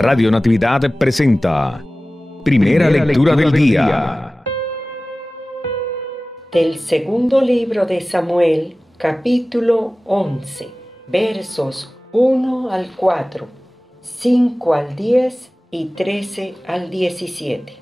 Radio Natividad presenta Primera, lectura, del, día. Del segundo libro de Samuel, capítulo 11, versos 1 al 4, 5 al 10 y 13 al 17.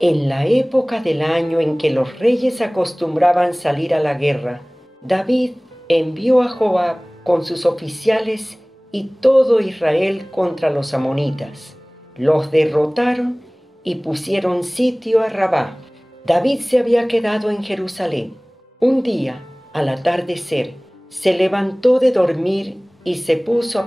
En la época del año en que los reyes acostumbraban salir a la guerra, David envió a Joab con sus oficiales y todo Israel contra los amonitas. Los derrotaron y pusieron sitio a Rabá. David se había quedado en Jerusalén. Un día, al atardecer, se levantó de dormir y se puso a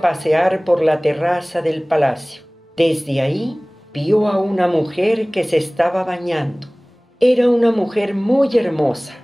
pasear por la terraza del palacio. Desde ahí vio a una mujer que se estaba bañando. Era una mujer muy hermosa.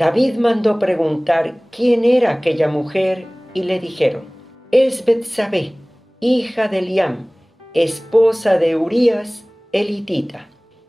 David mandó preguntar quién era aquella mujer y le dijeron, es Betsabé, hija de Liam, esposa de Urías, elitita.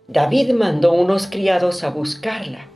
David mandó unos criados a buscarla.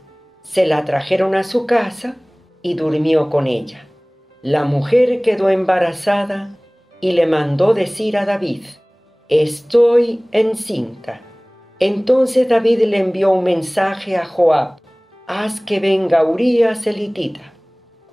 Se la trajeron a su casa y durmió con ella. La mujer quedó embarazada y le mandó decir a David, estoy encinta. Entonces David le envió un mensaje a Joab, haz que venga Urías elitita.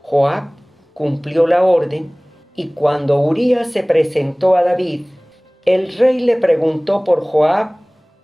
Joab cumplió la orden y cuando Urías se presentó a David, el rey le preguntó por Joab,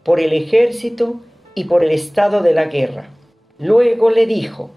por el ejército y por el estado de la guerra. Luego le dijo,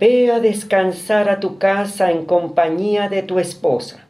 Ve a descansar a tu casa en compañía de tu esposa.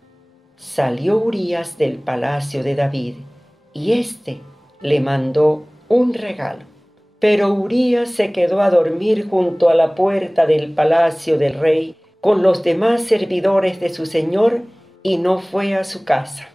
Salió Urías del palacio de David y éste le mandó un regalo. Pero Urías se quedó a dormir junto a la puerta del palacio del rey con los demás servidores de su señor y no fue a su casa.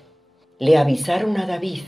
Le avisaron a David.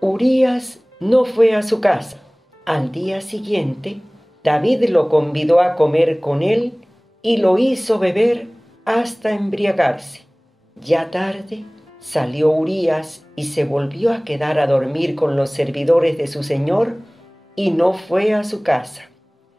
Urías no fue a su casa. Al día siguiente, David lo convidó a comer con él y lo hizo beber hasta embriagarse. Ya tarde salió Urías y se volvió a quedar a dormir con los servidores de su señor y no fue a su casa.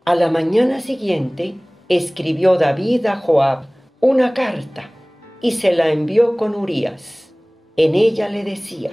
A la mañana siguiente escribió David a Joab una carta y se la envió con Urías. En ella le decía,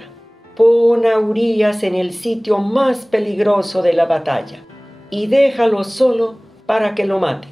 pon a Urías en el sitio más peligroso de la batalla y déjalo solo para que lo mate.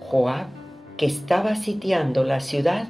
Joab, que estaba sitiando la ciudad,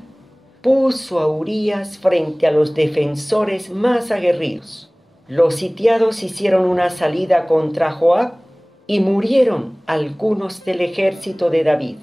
puso a Urías frente a los defensores más aguerridos. Los sitiados hicieron una salida contra Joab y murieron algunos del ejército de David,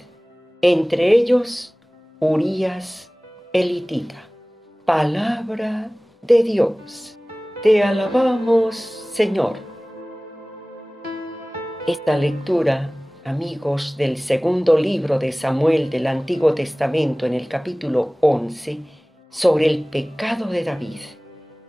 entre ellos Urías elitita. Palabra de Dios. Te alabamos, Señor. Esta lectura, amigos, del segundo libro de Samuel del Antiguo Testamento en el capítulo 11, sobre el pecado de David,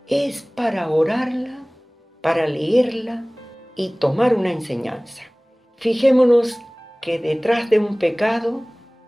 es para orarla, para leerla y tomar una enseñanza. Fijémonos que detrás de un pecado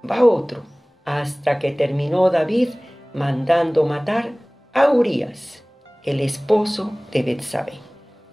va otro, hasta que terminó David mandando matar a Urias, el esposo de Betsabé.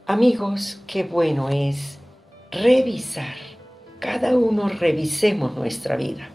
Amigos, qué bueno es revisar, cada uno revisemos nuestra vida,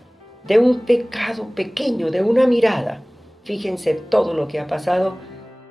de un pecado pequeño, de una mirada. Fíjense todo lo que ha pasado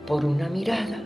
por una mirada.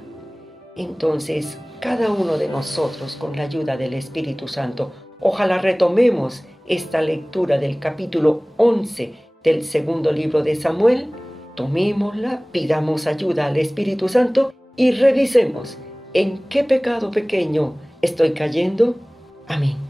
Entonces, cada uno de nosotros, con la ayuda del Espíritu Santo, ojalá retomemos esta lectura del capítulo 11 del segundo libro de Samuel, tomémosla, pidamos ayuda al Espíritu Santo y revisemos en qué pecado pequeño estoy cayendo Amém.